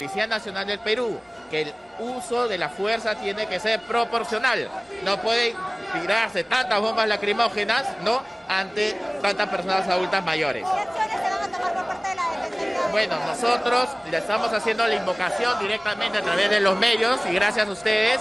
Policía Nacional del Perú que el uso de la fuerza tiene que ser proporcional. No pueden tirarse tantas bombas lacrimógenas, ¿no? Ante tantas personas adultas mayores. ¿Qué acciones se van a tomar por parte de la Defensoría? Bueno, nosotros le estamos haciendo la invocación directamente a través de los medios y gracias a ustedes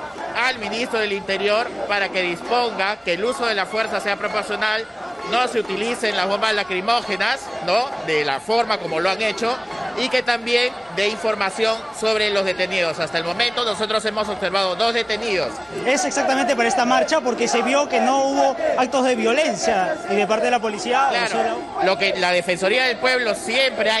al ministro del Interior para que disponga que el uso de la fuerza sea proporcional, no se utilicen las bombas lacrimógenas, ¿no? De la forma como lo han hecho y que también dé información sobre los detenidos. Hasta el momento nosotros hemos observado dos detenidos. Es exactamente para esta marcha porque se vio que no hubo actos de violencia y de parte de la policía. Claro, lo que la Defensoría del Pueblo siempre ha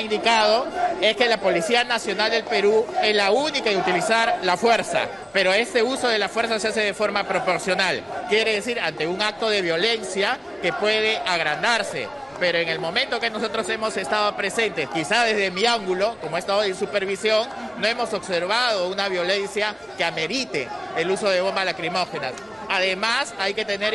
indicado es que la Policía Nacional del Perú es la única en utilizar la fuerza, pero este uso de la fuerza se hace de forma proporcional. Quiere decir, ante un acto de violencia que puede agrandarse pero en el momento que nosotros hemos estado presentes, quizá desde mi ángulo, como he estado en supervisión, no hemos observado una violencia que amerite el uso de bombas lacrimógenas. Además, hay que tener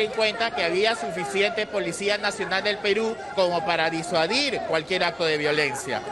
en cuenta que había suficiente Policía Nacional del Perú como para disuadir cualquier acto de violencia.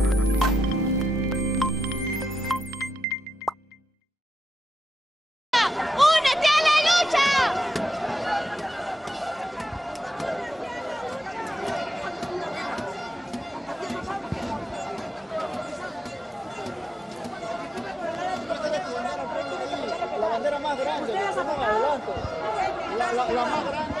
La, más grande,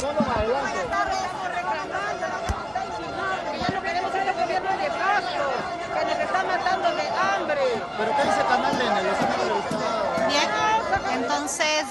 solo más adelante. Ya no queremos este gobierno de paso, que nos está matando de hambre. Pero ¿qué dice Canal N? Los hemos entrevistado. Bien, entonces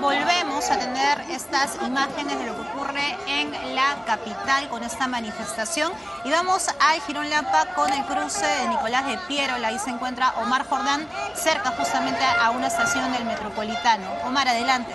volvemos a tener estas imágenes de lo que ocurre en la capital con esta manifestación y vamos al Girón Lampa con el cruce de Nicolás de Piérola. Ahí se encuentra Omar Jordán cerca justamente a una estación del Metropolitano. Omar, adelante.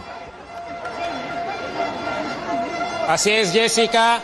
Así es, Jessica.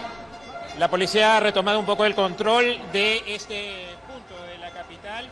La policía ha retomado un poco el control de este punto de la capital.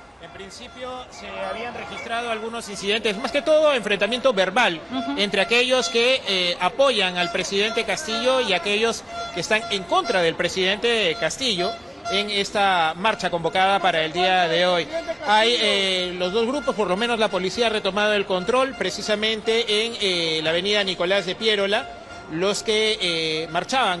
En principio se habían registrado algunos incidentes, más que todo enfrentamiento verbal entre aquellos que eh, apoyan al presidente Castillo y aquellos que están en contra del presidente Castillo en esta marcha convocada para el día de hoy. Hay eh, los dos grupos, por lo menos la policía ha retomado el control precisamente en eh, la avenida Nicolás de Piérola los que eh, marchaban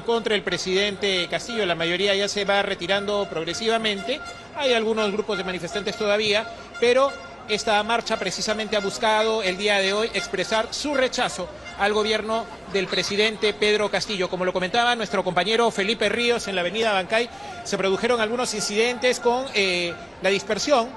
contra el presidente Castillo, la mayoría ya se va retirando progresivamente, hay algunos grupos de manifestantes todavía, pero esta marcha precisamente ha buscado el día de hoy expresar su rechazo al gobierno del presidente Pedro Castillo. Como lo comentaba nuestro compañero Felipe Ríos en la avenida Bancay, se produjeron algunos incidentes con eh, la dispersión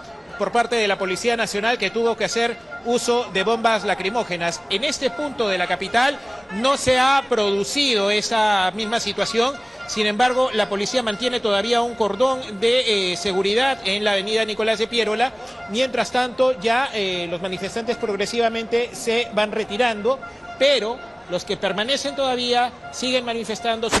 por parte de la Policía Nacional que tuvo que hacer uso de bombas lacrimógenas. En este punto de la capital no se ha producido esa misma situación. Sin embargo, la policía mantiene todavía un cordón de eh, seguridad en la avenida Nicolás de Piérola. Mientras tanto, ya eh, los manifestantes progresivamente se van retirando, pero los que permanecen todavía siguen manifestando su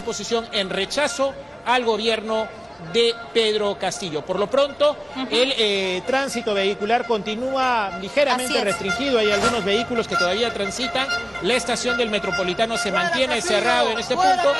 posición en rechazo al gobierno de Pedro Castillo. Por lo pronto, el eh, tránsito vehicular continúa ligeramente restringido. Hay algunos vehículos que todavía transitan. La estación del Metropolitano se mantiene cerrado en este punto.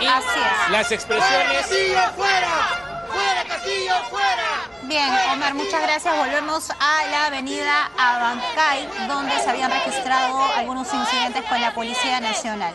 Y Así es. las expresiones... Bien, Omar, muchas gracias. Volvemos a la avenida Abancay, donde se habían registrado algunos incidentes con la Policía Nacional.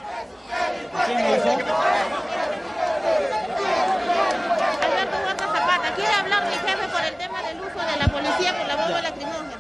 Alberto Huerta Zapata, quiere hablar mi jefe por el tema del uso de la policía con la bomba lacrimógena.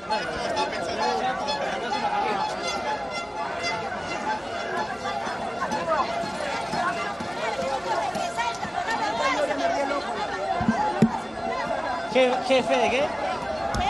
Je- ¿Jefe de qué?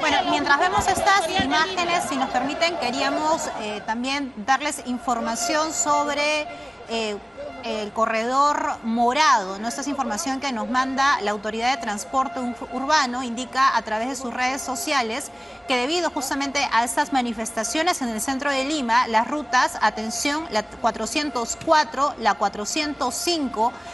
Bueno, mientras vemos estas imágenes, si nos permiten, queríamos eh, también darles información sobre eh, el corredor morado. ¿no? Esta es información que nos manda la Autoridad de Transporte Ur- Urbano, indica a través de sus redes sociales que debido justamente a estas manifestaciones en el centro de Lima, las rutas, atención, la 404, la 405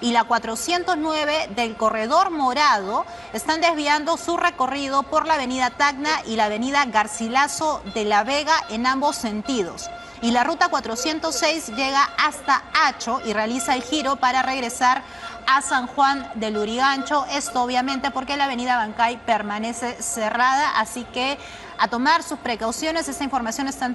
y la 409 del corredor morado están desviando su recorrido por la avenida Tacna y la avenida Garcilaso de la Vega en ambos sentidos. Y la ruta 406 llega hasta Hacho y realiza el giro para regresar a San Juan del Urigancho. Esto obviamente porque la avenida Bancay permanece cerrada, así que a tomar sus precauciones. Esta información está en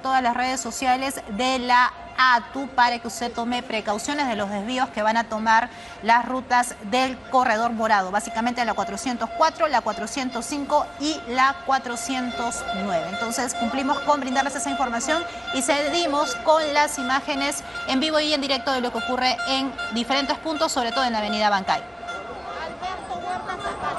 todas las redes sociales de la ATU para que usted tome precauciones de los desvíos que van a tomar las rutas del corredor morado, básicamente la 404, la 405 y la 409. Entonces cumplimos con brindarles esa información y seguimos con las imágenes en vivo y en directo de lo que ocurre en diferentes puntos, sobre todo en la avenida Bancay.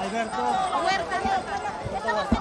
Alberto Huerta. Alberto, Huerta.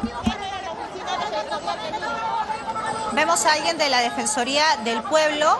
Vemos a alguien de la Defensoría del Pueblo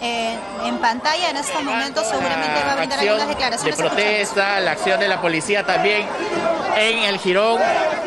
eh, en pantalla en estos momentos, seguramente va a brindar algunas declaraciones. de protesta, la acción de la policía también en el jirón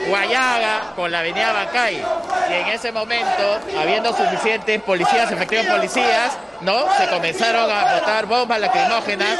Guayaga con la avenida Bancay. Y en ese momento, habiendo suficientes policías, efectivos policías, ¿no? Se comenzaron a botar bombas lacrimógenas,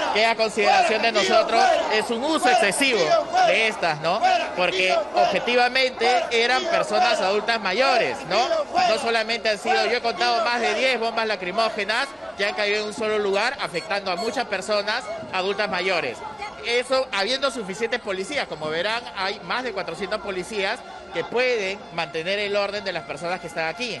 que a consideración de nosotros es un uso excesivo de estas, ¿no? Porque objetivamente eran personas adultas mayores, ¿no? No solamente han sido, yo he contado más de 10 bombas lacrimógenas que han caído en un solo lugar, afectando a muchas personas adultas mayores. Eso, habiendo suficientes policías, como verán, hay más de 400 policías que pueden mantener el orden de las personas que están aquí.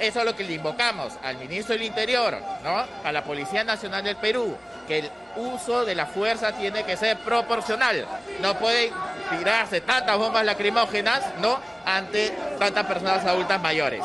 Eso es lo que le invocamos al ministro del Interior, ¿no? A la Policía Nacional del Perú, que el uso de la fuerza tiene que ser proporcional. No pueden tirarse tantas bombas lacrimógenas, ¿no? Ante tantas personas adultas mayores.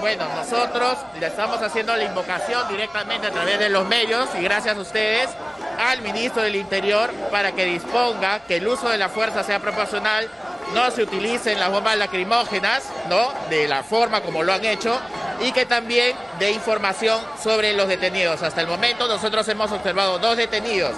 Bueno, nosotros le estamos haciendo la invocación directamente a través de los medios y gracias a ustedes al ministro del Interior para que disponga que el uso de la fuerza sea proporcional, no se utilicen las bombas lacrimógenas, ¿no? De la forma como lo han hecho y que también dé información sobre los detenidos. Hasta el momento nosotros hemos observado dos detenidos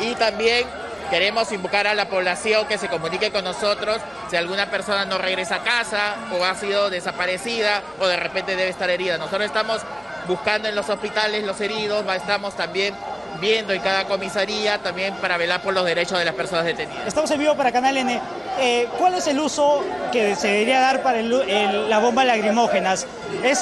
y también queremos invocar a la población que se comunique con nosotros si alguna persona no regresa a casa o ha sido desaparecida o de repente debe estar herida. Nosotros estamos buscando en los hospitales los heridos, estamos también viendo en cada comisaría también para velar por los derechos de las personas detenidas. estamos en vivo para Canal N. Eh, ¿Cuál es el uso que se debería dar para el- el- las bombas lacrimógenas? Es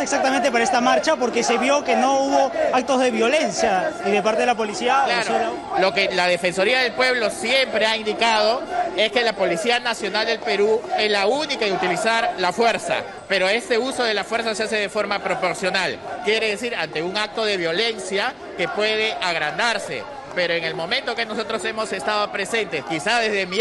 exactamente para esta marcha porque se vio que no hubo actos de violencia y de parte de la policía. Claro, lo que la Defensoría del Pueblo siempre ha indicado es que la Policía Nacional del Perú es la única en utilizar la fuerza, pero este uso de la fuerza se hace de forma proporcional, quiere decir ante un acto de violencia que puede agrandarse. Pero en el momento que nosotros hemos estado presentes, quizá desde mi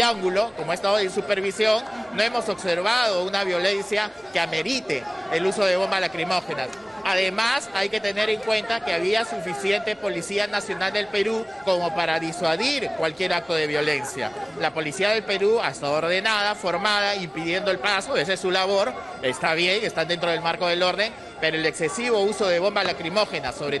ángulo, como he estado en supervisión, no hemos observado una violencia que amerite el uso de bombas lacrimógenas. Además, hay que tener en cuenta que había suficiente Policía Nacional del Perú como para disuadir cualquier acto de violencia. La Policía del Perú ha estado ordenada, formada, impidiendo el paso, esa es su labor, está bien, están dentro del marco del orden, pero el excesivo uso de bombas lacrimógenas, sobre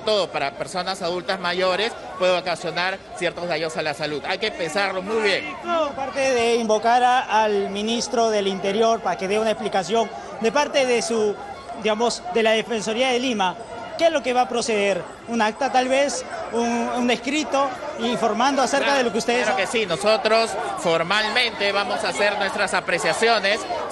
todo para personas adultas mayores, puede ocasionar ciertos daños a la salud. Hay que pensarlo muy bien. Parte de invocar al ministro del Interior para que dé una explicación de parte de su, digamos, de la Defensoría de Lima, ¿qué es lo que va a proceder? ¿Un acta tal vez? ¿Un, un escrito informando acerca de lo que ustedes... Claro que sí, nosotros formalmente vamos a hacer nuestras apreciaciones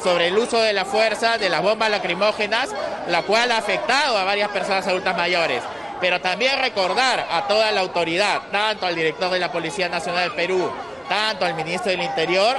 sobre el uso de la fuerza de las bombas lacrimógenas, la cual ha afectado a varias personas adultas mayores. Pero también recordar a toda la autoridad, tanto al director de la Policía Nacional del Perú, tanto al ministro del Interior,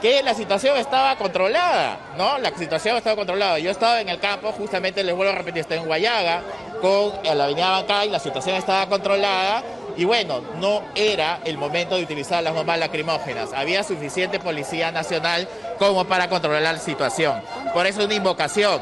que la situación estaba controlada, ¿no? La situación estaba controlada. Yo estaba en el campo, justamente les vuelvo a repetir, estoy en Guayaga, con la avenida Bancay, la situación estaba controlada y bueno, no era el momento de utilizar las bombas lacrimógenas. Había suficiente policía nacional como para controlar la situación. Por eso una invocación.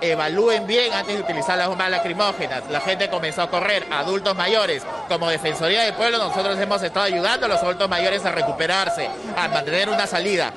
Evalúen bien antes de utilizar las bombas lacrimógenas. La gente comenzó a correr, adultos mayores. Como Defensoría del Pueblo, nosotros hemos estado ayudando a los adultos mayores a recuperarse, a mantener una salida.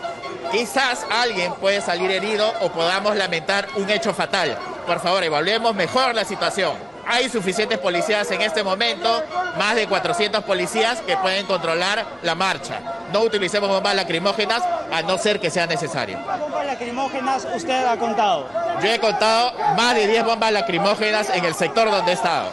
Quizás alguien puede salir herido o podamos lamentar un hecho fatal. Por favor, evaluemos mejor la situación. Hay suficientes policías en este momento, más de 400 policías que pueden controlar la marcha. No utilicemos bombas lacrimógenas a no ser que sea necesario. bombas lacrimógenas usted ha contado? Yo he contado más de 10 bombas lacrimógenas en el sector donde he estado,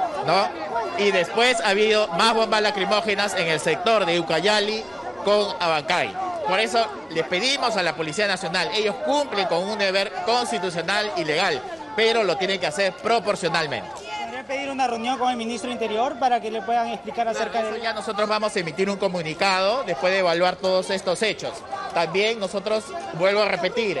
¿no? Y después ha habido más bombas lacrimógenas en el sector de Ucayali con Abancay. Por eso les pedimos a la Policía Nacional, ellos cumplen con un deber constitucional y legal, pero lo tienen que hacer proporcionalmente. Tendría pedir una reunión con el ministro Interior para que le puedan explicar acerca Eso de... ya nosotros vamos a emitir un comunicado después de evaluar todos estos hechos. También nosotros, vuelvo a repetir,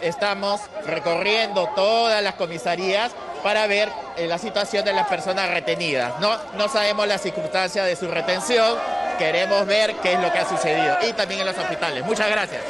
estamos recorriendo todas las comisarías para ver eh, la situación de las personas retenidas. No, no sabemos las circunstancias de su retención, queremos ver qué es lo que ha sucedido y también en los hospitales. Muchas gracias.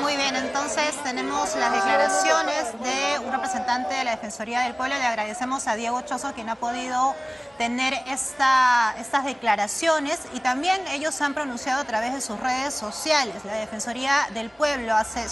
Muy bien, entonces tenemos las declaraciones de un representante de la Defensoría del Pueblo. Le agradecemos a Diego Chozo quien ha podido tener esta, estas declaraciones y también ellos se han pronunciado a través de sus redes sociales. La Defensoría del Pueblo hace